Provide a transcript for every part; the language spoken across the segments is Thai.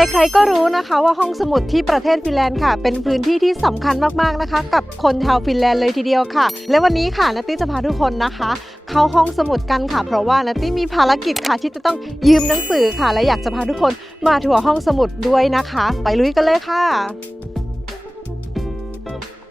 ใครๆก็รู้นะคะว่าห้องสมุดที่ประเทศฟินแลนด์ค่ะ เป็นพื้นที่ที่สำคัญมากๆนะคะ กับคนชาวฟินแลนด์เลยทีเดียวค่ะ และวันนี้ค่ะนัตตี้จะพาทุกคนนะคะ เข้าห้องสมุดกันค่ะ เพราะว่านัตตี้มีภารกิจค่ะที่จะต้องยืมหนังสือค่ะ และอยากจะพาทุกคนมาทัวร์ห้องสมุดด้วยนะคะ ไปลุยกันเลยค่ะ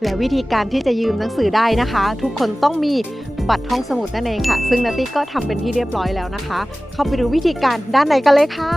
และวิธีการที่จะยืมหนังสือได้นะคะ ทุกคนต้องมีบัตรห้องสมุดนั่นเองค่ะ ซึ่งนัตตี้ก็ทำเป็นที่เรียบร้อยแล้วนะคะ เข้าไปดูวิธีการด้านในกันเลยค่ะ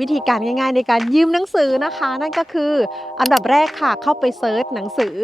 วิธีการง่ายๆ ในการยืมหนังสือนะคะ นั่นก็คืออันดับแรกค่ะเข้าไปเซิร์ชหนังสือ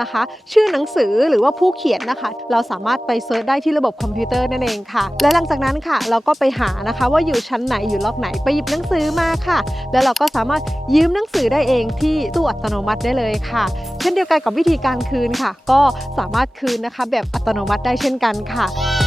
นะคะ ชื่อหนังสือหรือว่าผู้เขียนนะคะ เราสามารถไปเซิร์ชได้ที่ระบบคอมพิวเตอร์นั่นเองค่ะ และหลังจากนั้นค่ะ เราก็ไปหานะคะ ว่าอยู่ชั้นไหนอยู่ล็อกไหนไปหยิบหนังสือมาค่ะ แล้วเราก็สามารถยืมหนังสือได้เองที่ตู้อัตโนมัติได้เลยค่ะ เช่นเดียวกันกับวิธีการคืนค่ะ ก็สามารถคืนนะคะ แบบอัตโนมัติได้เช่นกันค่ะ